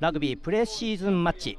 ラグビープレシーズンマッチ。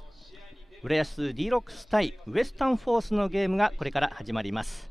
浦安 D ロックス対ウエスタンフォースのゲームがこれから始まります。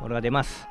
ボールが出ます。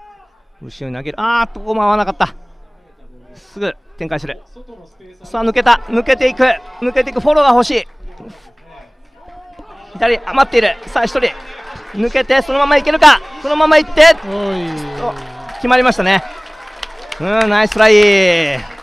後ろに投げる。あーっとここも合わなかった。すぐ展開する。さあ抜けた。抜けていく。抜けていく。フォローが欲しい。左余っている。さあ1人。抜けてそのままいけるか。そのままいって。決まりましたね。うんナイストライ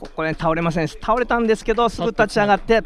ここね倒れません倒れたんですけどすぐ立ち上がって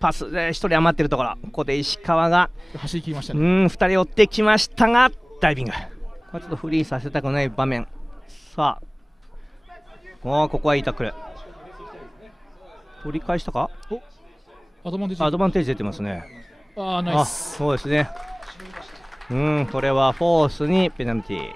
パスで1人余ってるところ。ここで石川が走り切りましたうねん2人追ってきましたがダイビング。これちょっとフリーさせたくない場面。さあおーここはいいタックル。取り返したか？アドバンテージ。出てますね。あーナイあスそうですね。うんこれはフォースにペナルティ。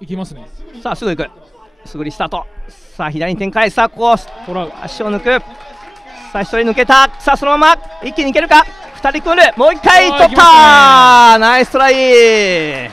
いきますね。さあすぐ行くすぐリスタート。さあ左に展開。さあこうトラウ足を抜く。さあ1人抜けた。さあそのまま一気にいけるか？2人来る。もう1回取ったナイストライ。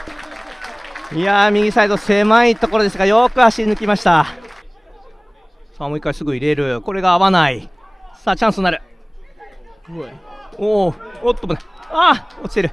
いやー右サイド狭いところですがよく走り抜きました。さあもう1回すぐ入れる。これが合わない。さあチャンスになる。おおおっとあー落ちてる。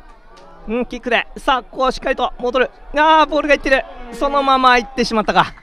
うんキックで。さあここはしっかりと戻る。あーボールがいってる。そのまま行ってしまったか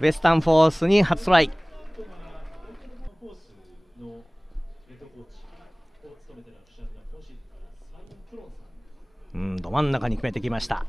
ウェスタンフォースに初トライ。うんど真ん中に決めてきました。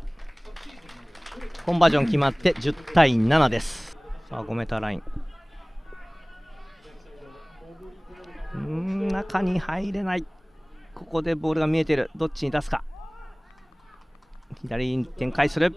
コンバージョン決まって10対7です。さあ 5m ライン。うん中に入れない。ここでボールが見えてる。どっちに出すか。左に展開する。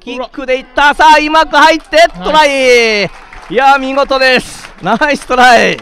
キックでいった。さあうまく入ってトライ。いやー見事です。ナイストライ。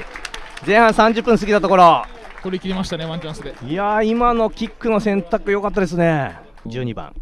前半30分過ぎたところ。取り切りましたねワンチャンスで。いやー今のキックの選択良かったですね。12番。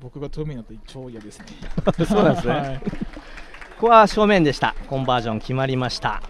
僕がトミーになって超嫌ですね。そうなんですね。はい。ここは正面でした。コンバージョン決まりました。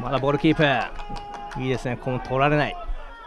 まだボールキープ。いいですね。ここも取られない。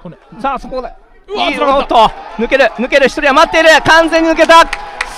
これ。さあそこで。うわいい取られた。おっと抜ける。抜ける。一人は待っている。完全に抜けた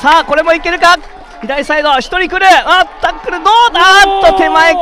さあこれもいけるか？左サイド一人来る。あタックルどう？だあっと手前か。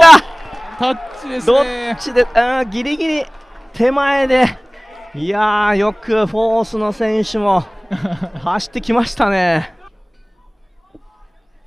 タッチですどっねちで？あーギリギリ。手前で。いやーよくフォースの選手も。走ってきましたね。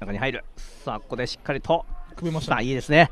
中に入る。さあここでしっかりと。組めましたね。いいですね。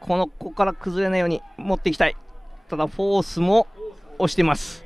このここから崩れないように持っていきたい。ただフォースも押しています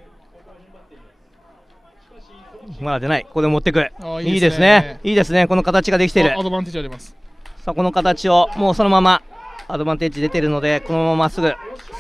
まだ出ない。ここで持っていくいいですね。いいですね。この形ができている。あアドバンテージあります。さあこの形をもうそのままアドバンテージ出てるのでこのまままっすぐ。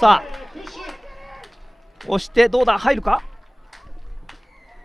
さあ押してどうだ？入るか？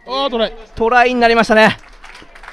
あートライ。トライになりましたね。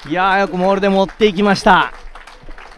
いやーよくモールで持っていきました。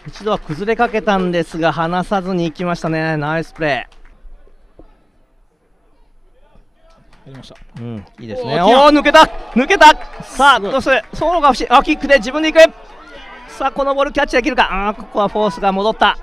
一度は崩れかけたんですが離さずに行きましたね。ナイスプレーやりました。うん。いいですね。おーおお抜けた。抜けた。さあどうするソロが欲しい。あキックで自分で行く。さあこのボールキャッチできるか。あーここはフォースが戻った。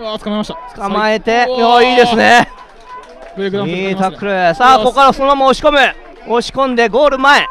あー捕まえました。捕まえて。最いやいいですね。いいタックル。ルさあここからそのまま押し込む。押し込んでゴール前。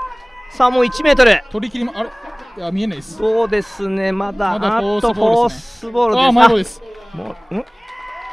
さあもう1メートル。取り切りまあれいや見えないです。そうですね。まだまだあっとフォースボールですあー前ボールです。あもうん？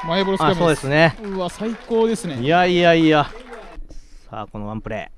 前ボールスクラあそうムでですすね。うわ最高ですね。いやいやいやさあこのワンプレ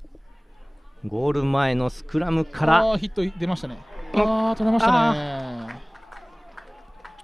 ー。ゴール前のスクラムから。ヒット出ましたね。うんああ取れましたね。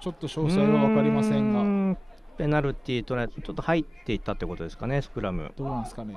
ちょっと詳細は分かりませんが。ペナルティーとねちょっと入っていったってことですかねスクラム。どうなんですかね。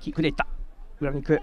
キックでいった。裏に行く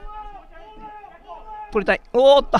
取りたい。おーっと。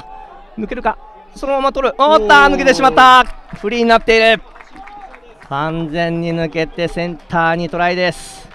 抜けるか。そのまま取る。おーっと。抜けてしまった。フリーになっている完全に抜けてセンターにトライです。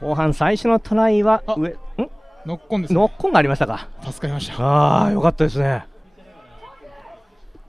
後半最初のトライはあ上ん？ノックオンです、ね、ノックオンがありましたか。助かりました。ああよかったですね。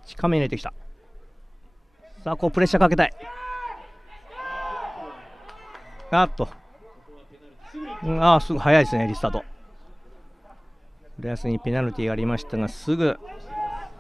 近めに入れてきた。さあこうプレッシャーかけたい。あっと。うんああすぐ早いですねリスタート。浦安にペナルティーがありましたがすぐ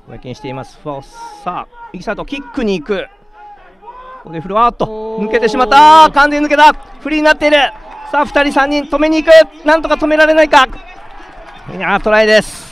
上にしています。フォースさあ右サイドキックに行くここでフルアート。おー。抜けてしまった。完全に抜けた。フリーになっている。さあ2人3人止めに行く。なんとか止められないか。いやートライです。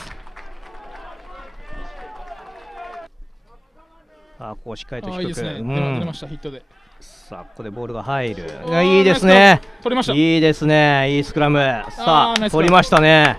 さあここしっかりと低く。あーいいですね、うん。出ま出ましたヒットで。さあここでボールが入る。いやいいですね。取りました。いいですね。いいスクラム。さあ取りましたね。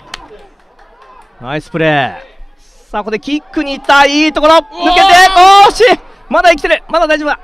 ナイスプレー。さあここでキックに行った。いいところ。抜けてお惜しい。まだ生きてる。まだ大丈夫だ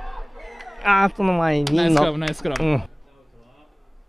あーその前にナイスクラのブナイスクラブ、うん。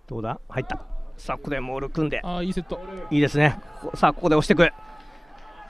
どうだ？入った？さあここでモール組んで。ああいいセット。いいですね。ここさあここで押していく。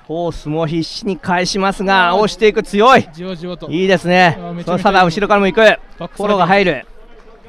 フォースも必死に返しますが押していく強い。じわじわと。いいですね。そのただ後ろからも行く。フォローが入る。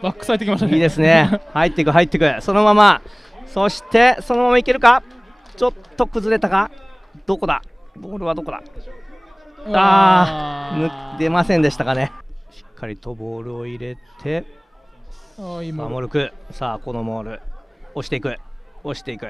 バックされてきましたね。いいですね。入っていく入っていく。そのまま。そしてそのままいけるか？ちょっと崩れたか？どこだ？ボールはどこだ？うわー。ぬ出ませんでしたかねかりとボールを入れてあーいいモール守るく。さあこのモール。押していく。押していく。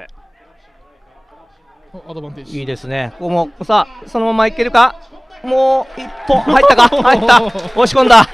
おアドバンテージ。いいですね。ここもさあそのままいけるか？もう一歩。入ったか？入った。押し込んだ。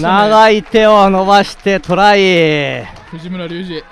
長い手を伸ばしてトライ。藤村隆二。さ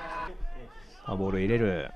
あボール入れる。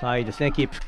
さあいいですねキープ。さ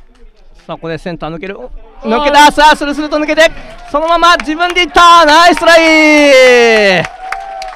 あここでセンター抜ける。お抜けた。さあスルスルと抜けて。そのまま自分でいった。ナイストライ。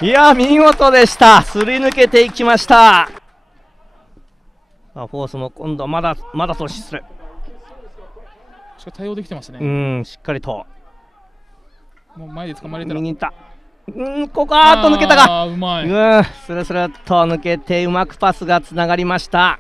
いや見事でした。すり抜けていきました。さあフォースも今度まだまだ突進する。しか対応できてますね、うんしっかりと。もう前で捕まれたら。右に行った。うんここあーっと抜けたかあーうまい、うんスルスルっと抜けてうまくパスがつながりました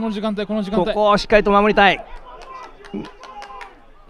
この時間帯この時間こ帯。ここをしっかりと守りたい。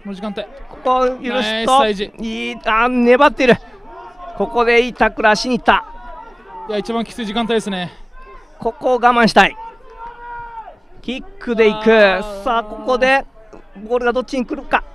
の時間帯。ここを許すといいあー粘っている。ここでいいタックル足にいったいや一番きつい時間帯ですね。ここを我慢したい。キックでいく。さあここでボールがどっちに来るか。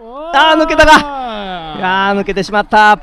あー抜けたかか。いやー抜けてしまった。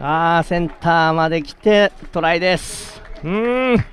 あーセンターまで来てトライです。うーん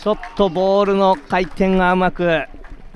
ちょっとボールの回転が甘く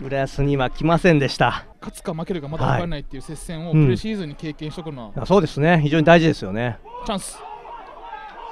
浦安には来ませんでした。勝つか負けるかまだ分からないっていう接戦をプレシーズンに経験しておくのは、はいうん、そうですね。非常に大事ですよね。チャンス。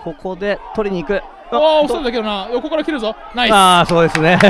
ここで取りに行く。ああ遅いんだけどな。横から切るぞ。ナイス。ああそうですね。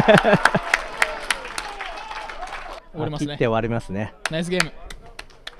終わりますね。切って終わりますね。ナイスゲーム。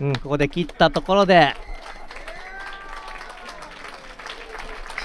うんここで切ったところで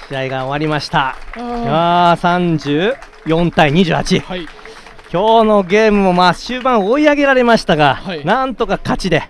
試合が終わりました。ああ30 4対28、はい、今日のゲームもまあ終盤追い上げられましたが、はい、なんとか勝ちで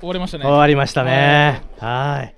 終わりましたね。終わりましたね。はい。